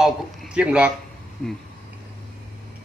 เอาจิ้มหลอกอืม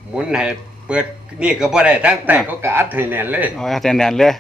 หมุนให้เปิดนี่ก็บ่ได้ทั้งแต่เขาก็อัดให้แน่นเลยเอาแน่นๆเลย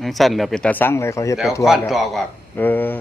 จังซั่นแล้วเป็นตาสังเลยเขาเฮ็ดแล้ไปวทั่วควันแล้วจอกว่าเออ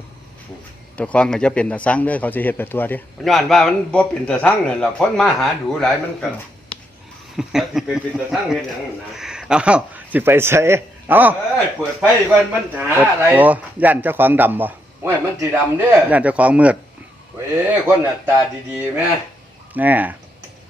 ตัวของก็จะเป็นตาสังเด้อเขาสิเฮ็ดไปทั่วเด้ย้อนว่ามันบ่เป็นตะทั้งนั่นล่ะคนมาหาดูหลายมันก็ว่าสิไปเป็นตะทั้งเฮ็ดหยังนั่นนะเอ้าสิไปใส่เอ้าเอ้ยเปิดไฟก่อนมันหาอะไรโอ้ย่านเจ้าของดำบ่โอ้ยมันสิดำเด้อย่านเจ้าของมืด เว้ยคนหน้าตาดีๆแม่แน่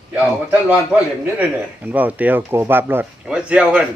เดี๋ยวท่านร้อนพ่อเหลี่ยมนี่เลยเนี่ยมันเว้าเตียวโกบาบรถว่าเสียวเพิ่น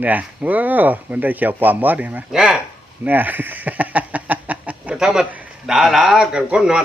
เนี่ยโอ้มันได้เขียวปลอมบ่ดีไหมเนี่ยเนี่ย ก็ถ้ามาด่าหลากันคนนอน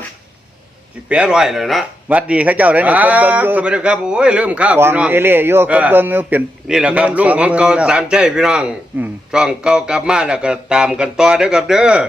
สิแปรร้อยเลยเนาะหวัดดีเขาเจ้าได้นี่คนเบิ่งอยู่สวัสดีครับโอ้ยลืมข้าวกวางพี่น้อง เอเล่อยู่คนเบิ่งอยู่เปลี่ยนนี่แหละครับลุงของเก่าสามใช่พี่น้องอืม ช่องเก่ากลับมาแล้วก็ตามกันต่อเด้อครับเด้อเออ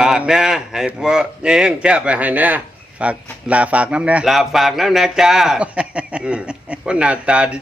ฝากนะให้พ่อแย่งแช่ไปให้นะฝากลาฝากน้ำแน่ลาฝากน้ำนะจ้าอืมคนหน้าตาดี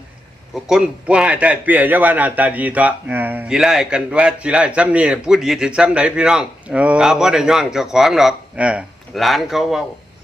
คนผู้ให้ใจเปียอย่าว่าหน้าตาดีเถอะเออสิไล่กันว่าสิไล่ซ้ำนี่ผู้ดีที่ซ้ำไหนพี่น้องโอ้กาบ่ได้ย่องเจ้าของดอกเออหลานเขาเว้า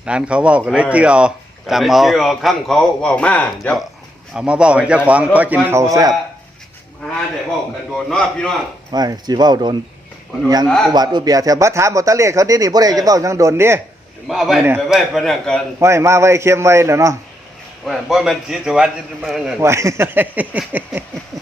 ร้านเขาเว้าก็เลยเจือเอาจำเอาชื่อคำเขาเว้ามาเดี๋ยวเอามาเว้าให้เจ้าของเขากินข้าวแซ่บมาได้เว้ากันโดนเนาะพี่น้องว่าสิเว้าโดน ยังอุบัติอุเบียแถวบัดถามบ่ตะเลขเขาดินี่บ่ได้จะเว้ายังโดนเด้มาไว้ไม่เนี่ยไปไว้ปะนันกันไว้มาไว้เข้มไว้แล้วเนาะว่าบ่แม่นสีสวัสดิ์จะมานั่นไว้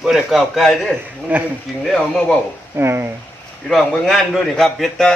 บ่ได้ก้าวไกลเด้มันจริงเด้เอามาเว้าเออพี่น้องเบิ่งงานดูนี่ครับเพชรตา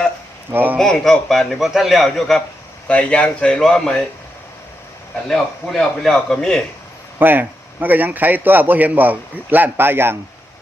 อ๋อหกโมงเท่าปานนี่บ่ทันแล้วอยู่ครับใส่ยางใส่ล้อใหม่อันแล้วผู้แล้วไปแล้วก็มีไว้มันก็ยังไขตัวบ่เห็นบอกร้านปลายาง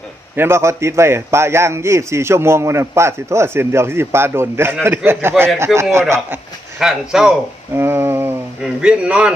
เออเห็นบ่เขาติดไว้ปลายาง24ชั่วโมงวันนั้นป้าสิโทษเส้นเดียวสิปลาโดนเด้ออันนั้นคือสิบ่เฮ็ดคือหมู่ดอกขันเศร้าเอออืมวินนอน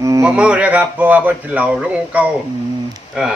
อืบ่เมาเด้อครับเพราะว่าบ่กินเหล้าลงเก่าอืมเออ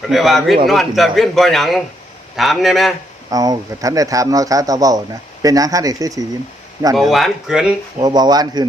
ก็เลยว่าวินนอนจะวินบ่หยังถามได้ไหมเอาก็ทันได้ถามเนาะค่ะตาเว้านะเป็นหยังคันได้คือสิยิ้มย้อนเบาหวานขึ้นบ่เบาหวานขึ้น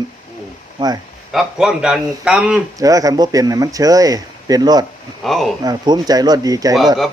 ไว้กับความดันต่ำ เออคันบ่เป็นน่ะมันเชย เป็นรถเอ้าเออภูมิใจรถดีใจรว่าถกับ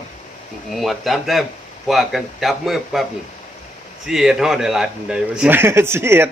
หมวดตามแต่พว่ากันจับมือปั๊บสิเฮ็ดเฮาได้หลายปานใดว่าสิ สิเอ็ด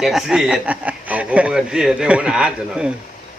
แจ็คสิเฮ็ดเอาเขาเบิ่นสิเฮ็ดได้หัวหน้าจังเนาะ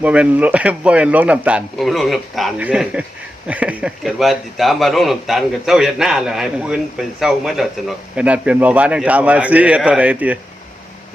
บ่แม่นโลบ่แม่นลงน้ำตาล บ่ลงน้ำตาลแม่นเกิดว่าติดตามว่าลงน้ำตาลก็เซาเฮ็ดหน้าแล้วให้ผู้อื่นไปเซามาแล้วจังเนาะ ขนาดเป็นเบาหวานยังถามว่าสิเอ็ดตัวใดติ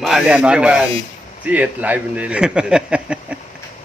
มาเรียนเรียกว่าสิเฮ็ดหลายปานใดเลย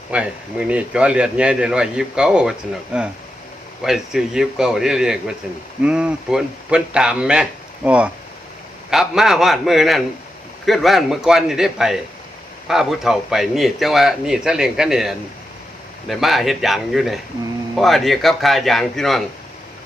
ไว้มื้อนี้จอเลียดใหญ่ได้129ว่าซั่นเนาะเออไว้ซื้อยิบเก้าที่เรียกว่าซั่นอืมเพิ่นเพิ่นตามแม่อ๋อกลับมาฮอดมื้อนั้นคิดว่ามื้อก่อนนี่ได้ไปพาผู้เฒ่าไปนี่จังว่านี่ซะเล็งคันนี่อั่นได้มาเฮ็ดหยังอยู่นี่อืม เพราะว่าดีกับค่ายางพี่น้อง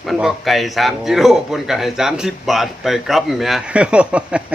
มันบ่ไกล3กิโลเพิ่นก็ให้30บาทไปกลับแหม่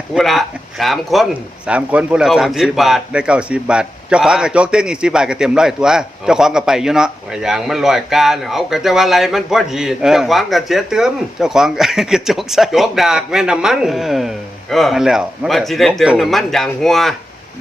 ผู้ละสามคนสามคนผู้ละเก้าสามสิสิบบบบาาททได้เก้าสิบบาท เจ้าของกับโจกเต็งอีกสิบบาทก็เต็มร้อยตัว เจ้าของก็ไปอยู่เนาะว่ายางมันลอยกาเนี่ยเอาก็จะว่าอะไรมันพอดีเออเจ้าของก็เสียเติมเจ้าของก็โจกใส่โจกดากแม่น้ำมันเออเออนั่นแล้วมันก็สิได้เติมน้ำมันอย่างหัว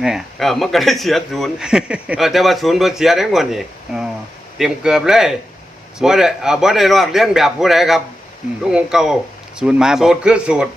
แน่เออมันก็ได้เสียศูนย์เออแต่ว่าศูนย์บ่เสียได้หมดนี่อ๋อเตรียมเกือบเลย ศูนย์บ่ได้เอ่อบ่ได้รอดเลียนแบบผู้ใดครับอืมลุงของเก่าศูนย์มาบอสูกตรคือสูตร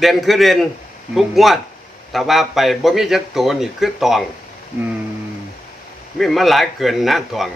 เด่นคือเด่นอืมทุกงวด แต่ว่าไปบ่มีจักตัวนี่คือตอง อืมมีมาหลายเกินนะตอง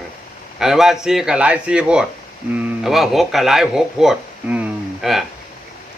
อันว่าซีก็หลายซีโพดอืมอันว่าหกก็หลายหกโพดอืมเออ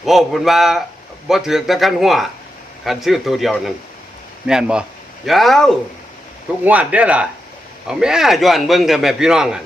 เว่าเพิ่นว่าบ่ถือแตะกันหัวคันซื้อตัวเดียวนั่น แม่นบ่ยาวทุกงวดเด้อล่ะ เอาแม่ย้อนเบิ่งเถอะแม่พี่น้องอัน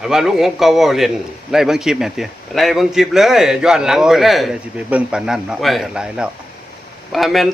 อืมอันว่าลุงของเก่าเว้าเล่นไล่เบิ่งคลิปแม่ติอะไรเบิ่งคลิปเลยย้อนหลังไปเลย โอ้ได้สิไปเบิ่งปานนั้นเนาะไว้ก็หลายแล้ว ว่าแม่น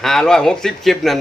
560คลิปนั่น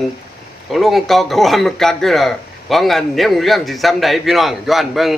ของลุงของเก่าก็ว่ามันกักอยู่ล่ะของอันเนี้ยเรื่องสิซ้ำใดพี่น้องย้อนเบิ่ง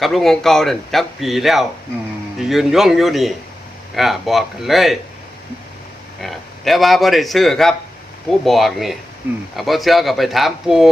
กับลุงของเก่านั่นจักปีแล้ว อืมที่ยืนย่องอยู่นี่อ่าบอกกันเลยอ่าแต่ว่าบ่ได้ซื้อครับ ผู้บอกนี่อืมอ่าบ่เชื่อก็ไปถามปู่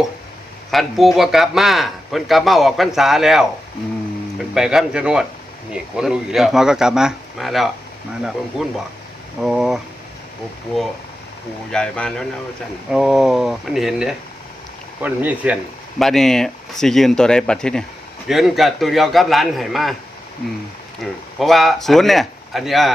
คันปู่บ่กลับมาเพิ่นกลับมาออกพรรษาแล้วอืมเพิ่นไปคำชะโนดนี่คนรู้อยู่แล้วพอก็กลับมามาแล้วมาแล้วเพิ่นพูนบอกโอ้ปู่ปู่ปู่ใหญ่มาแล้วนะว่าซั่นโอ้มันมันเห็นเด้คนมีเส้นบัดนี้สิยืนตัวใดบัดที่นี่เดินกับตัวเดียวกับหลานให้มาอืมอืมเพราะว่าศูนย์เนี่ย อันนี้อ่า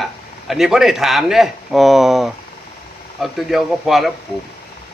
อันนี้บ่ได้ถามเด้โอ้เอาตัวเดียวก็พอแล้วปู่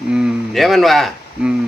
อืมเดี๋ยวมันว่าออืมไ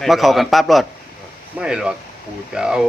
ม่มาเข้ากันหรอปั๊บรอดไม่หรอกปู่จะเอา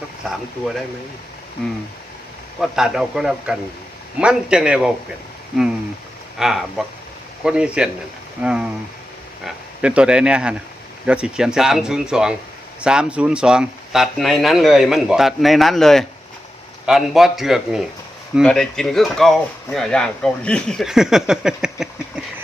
สักสามตัวได้ไหมอืม ก็ตัดเอาก็แล้วกัน มันจะไงบอกเป็นอืม อ่าบักคนมีเส้นนั่นน่ะอ่า อ่าเป็นตัวใดเนี่ยฮะน่ะเดี๋ยวสิเขียนเสร็จสามศูนย์สองสามศูนย์สองตัดในนั้นเลยมันบอกตัดในนั้นเลย กันบอสเถือกนี่อืม ก็ได้กินคือเกาเนี่ยย่างเกาหลี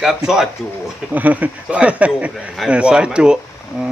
กับซอสจูซอยจูเลยให้เออพ่ซอยมันจุอ๋อ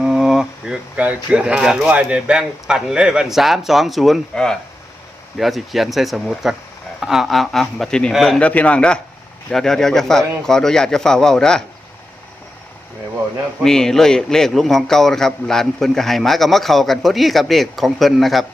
คือก็คือเดี๋ยวหาร้อยในแบ่งปันเลยมันสามสองศูนย์เออเดี๋ยวสิเขียนใส่สมุดก่อนเอออ้าวอ้าวอ้าวบัดทีนี้เออเบิ่งเด้อพี่น้องเด้อเดี๋ยวเดี๋ยวเดี๋ยวจะฝากเบิ่งขออนุญาตจะฝากเว้าเด้อไม่ว่าเนี่ยนี่เลยเลขลุงของเก่านะครับ หลานเพิ่นก็ให้มาก็มาเข้ากันพอดีกับเลขของเพิ่นนะครับ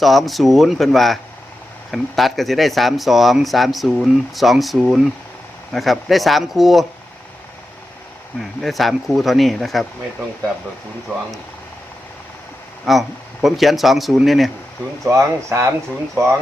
320เพิ่นว่า คันตัดก็สิได้32 30 20นะครับ ได้สามคู่อืมได้สามคู่เท่านี้นะครับ ไม่ต้องกลับศูนย์สองเอ้าผมเขียน20นี่เนี่ยศูนย์สองสามศูนย์สอง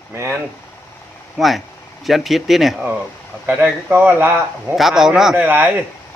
302แมนว้ายเขียนผิดติเนี่ย เออก็ได้ก็ละหกลับเอาเนาะได้หลาย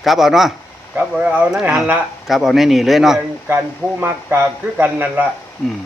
กลับเอาเนาะกลับเอาในหันละกลับเอาในนี่เลยเนาะป็การผู้มักกะคือกันนั่นละอืม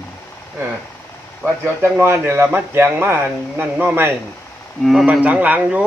เออ ว่าเสียวจังน้อยเดี๋ยวละมัดแจงมานั่นเน้อไม่อืมมาบันสังหลังอยู่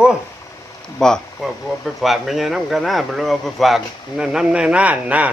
บ่ว่ากูเอาไปฝากไปยังน้ำกันนะเอาไปฝากนั่นน้ำในน่านนะ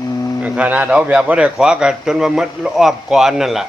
อืมขนาดเอาแบบว่าได้ขอกันจนว่าหมดออบก่อนนั่นแหละ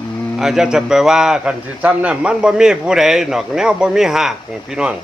อืมอาจจะจะไปว่ากันสิซ้ำนั่นมันบ่มีผู้ใดหนอกแนวบ่มีหักพี่น้อง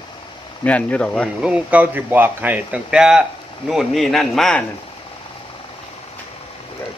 แม่นอยู่ดอกว่าอืมลุงเก่าสิบอกให้ตั้งแต่นู่นนี่นั่นมานั่น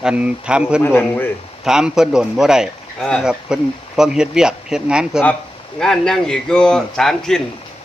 อันถามเพิ่นโดนมางเว้ยถามเพิ่นโดนบ่ได้ อ่านะครับเพิ่นเพิ่งเฮ็ดเวียกเฮ็ดงานเพิ่น ครับ งานยังอีกอยู่สามชิ้น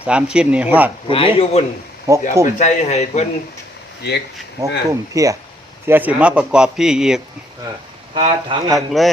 สามชิ้นนี่ฮอดคุณหายนี่ อยู่บุญหกทุ่ม เดี๋ยวไปใส่ให้เพิ่นอีกหกทุ่มเที่ยเที่ยสิมาประกอบพี่อีกเออถ้าถังทักเลย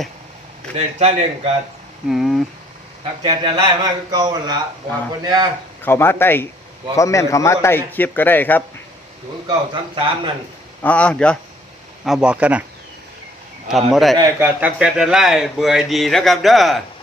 ได้ซาเล้งก็อืมถ้าแกจะไล่มาคือเก่าหั่นละบอกอ่าคนเนี้ยเข้ามาใต้คอมเมนต์เข้ามาใต้คลิปก็ได้ครับ0933นั่น เอาเอาเดี๋ยวเอาบอกกันน่ะ จำบ่ได้ได้ก็ทักแกจะไล่เบอร์ไอดีนะครับเด้อ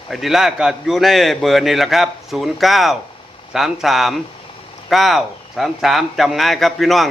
ไอดีไล่ก็อยู่ในเบอร์นี่แหละครับ 09 33 9 33จำง่ายครับพี่น้อง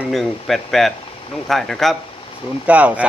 188ลงท้ายนะครับ0933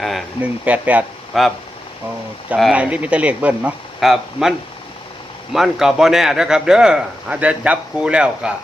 อ่า933 188ครับโอ้จำง่ายอ่าลิมิตเลขเบิ้ลเนาะครับมันมันก็บ่แน่นะครับ เด้ออาจจะจับคู่แล้วก็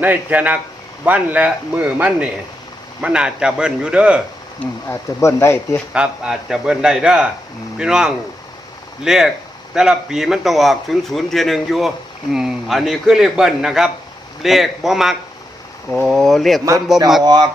ในชนักวันและมือมันนี่ มันอาจจะเบิ้นอยู่เด้อ อืมอาจจะเบิ้ลได้ติครับ อาจจะเบิ้นได้เด้ออม พี่น้องเลขแต่ละปีมันต้องออกศูนย์ศูนย์เทียหนึ่งอยู่ อืมอันนี้คือเลขเบิ้นนะครับ เลขบ่มักโอ้เรียกคนบ่มักจะออก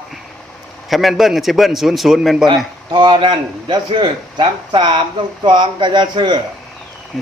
คันแม่นเบิ้ลก็สิเบิ้ล00แม่นบ่เนี่ยทอนั้นจะซื้อสามสามต้องจองก็จะซื้อ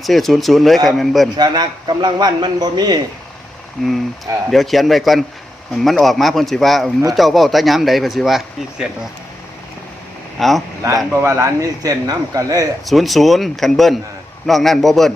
ชื่อ00เลยคันแม่นเบิ้ลชนักกำลังวันมันบ่มี อืมอ่า เดี๋ยวเขียนไว้ก่อนมันออกมาเพิ่นสิว่าหมู่เจ้าเว้าแตะยามใดเพิ่นสิว่าพี่เส้น เอาร้านบอกว่าร้านมีเส้นน้ำกันเลย00คันเบิ้ลอ่านอกนั้นบ่เบิ้ล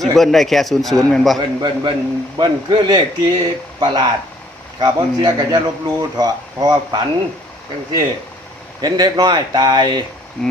สิเบิ้ลได้แค่00แม่นบ่เบิ้นเบิ้นเบิ้นเบิ้นคือเลขที่ประหลาดกับบ่เสียก็จะลบหลู่เถอะเพราะว่าฝันจังซี่ เห็นเด็กน้อยตาย อื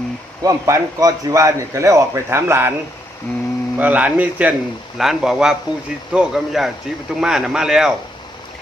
มความฝันก็สิว่านี่ก็เลยออกไปถามหลานอืมว่าหลานมีเส้นหลานบอกว่าปู่สิโทกับยาศรีปทุมมาน่ะมาแล้ว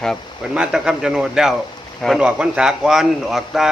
ครับเพิ่นมาแตะคำชะโนดแล้วครับเพิ่นออกพรรษาก่อนออกตา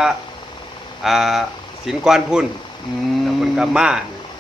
อ่าศีลก่อนพุ่นอืแล้วมเพิ่นก็มา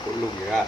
คุณลูกอยู่ว่า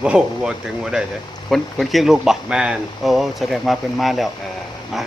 โว้บ่ถึงบ่ได้เลยคนคนคิงลูกบ่แม่นโอ้แสดงว่าเพิ่นมาแล้ว เอ่อมา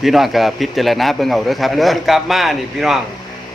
พี่น้องก็พิจารณาเบิ่งเอาเด้อครับเพิ่เด้อนกลับมานี่พี่น้อง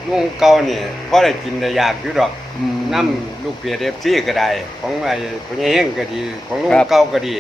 ลุงเก่านี่พอได้กินได้อยากอยู่ดอกอืมน้ำลูกเปียเดฟซี่ก็ได้ ของไอ้พญาเฮงก็ดี ของลุงครับ เก่าก็ดี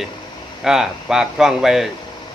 อ่าฝากช่องไว้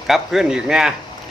กลับขึ้นอีกแน่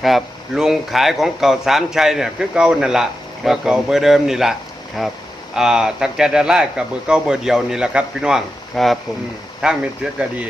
ครับ ลุงขายของเก่าสามชัยเนี่ยคือเก่านั่นละ คเบรัอบร์เก่าผมเบอร์เดิมนี่ละครับ อ่าทักแกได้ไล่กับเบอร์เก่าเบอร์เดียวนี่แหละครับพี่น้องครับผม อืมทางเม็ดเสียก็ดี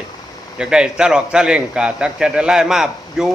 อยากได้สลอกสะเล่งกะทักแกได้ไล่มาอยู่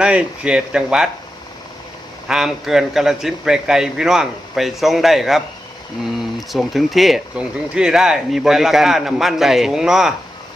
ในเขตจังหวัดห้ามเกินกาลสินธุ์ไปไกลพี่น้องไปส่งได้ครับ อืม ส่งถึงที่ ส่งถึงที่ได้มีบริการแต่คน้ำมันถูกใจ มันสูงเนาะ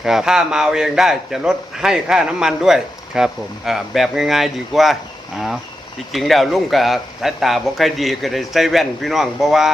ครับ ถ้ามาเอาเองได้จะลดให้ค่าน้ำมันด้วยครับผม อ่าแบบง่ายๆดีกว่า อ้าว จริงๆแล้วลุงกับสายตาบ่ค่อยดีก็ได้ใส่แว่นพี่น้องเพราะว่า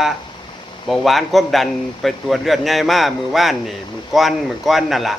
เบาหวานความดันไปตรวจเลือดใหญ่มากมือว่านนี่มือก้อนมือก้อนนั่นล่ะ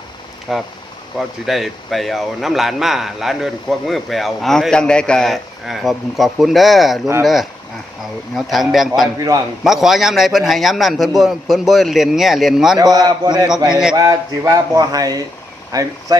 ครับอก็สิได้ไปเอาน้ำหลานมาหลานเดินควักมือไปเอาเอาจังได้ก็อ่า ขอบคุณขอบคุณเด้อลุงเด้ออะเอาแนวทางแบ่งปันขอให้พี่น้อง มาขอย้ำไหนเพิ่นให้ย้ำนั่นเพิ่นบ่เพิ่นบ่เล่นแง่เล่นงอนแต่บ่ว่าบ่ได้งอกไปแงกว่าสิว่าบ่ให้ให้ใส่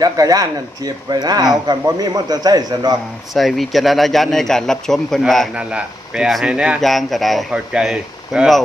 จักรยานนั่นเทียบไปนะอ่าเอากันบ่มีมอเตอร์ไซค์สันดอกอ่าใส่วิจารณญาณในการรับชมเพิ่นว่าเออนั่นล่ะแปลให้แน่ทุกอย่างก็ได้บ่เข้าใจเพิ่นเว้า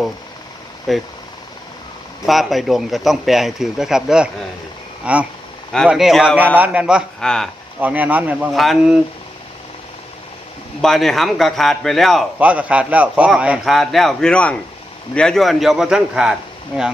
ไปฟ้าไปดงก็ต้องแปลให้ถูกด้วยครับ เด้อเออเอาอ่าวันนี้ออกแน่นอนแม่นบ่อ่าออกแน่นอนแม่นบ่พันบาดนี้หำก็ขาดไปแล้วขอก็ขาดแล้วขขออหายก็ขาดแล้วพี่น้องเหลืออยู่อันเดียวบ่ทันขาดไม่หยัง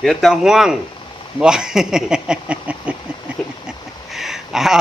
เดี๋ยวแตะห่วง บ่เอา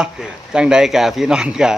จังใดกะพี่น้องกะ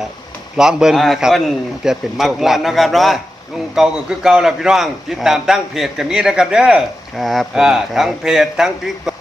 ลองเบิ่งนะครับอ่าเพิ่นจะเป็นมัโชกคมวลานภนะครับเนาะลุงเก่าก็คือเก่าแล้วพี่น้องติดตามทั้งเพจก็มีนะครับเด้อครับผมอ่าครัทั้บงเพจทั้ง TikTok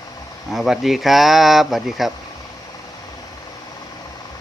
อ่าสวัสดีครับสวัสดีครับ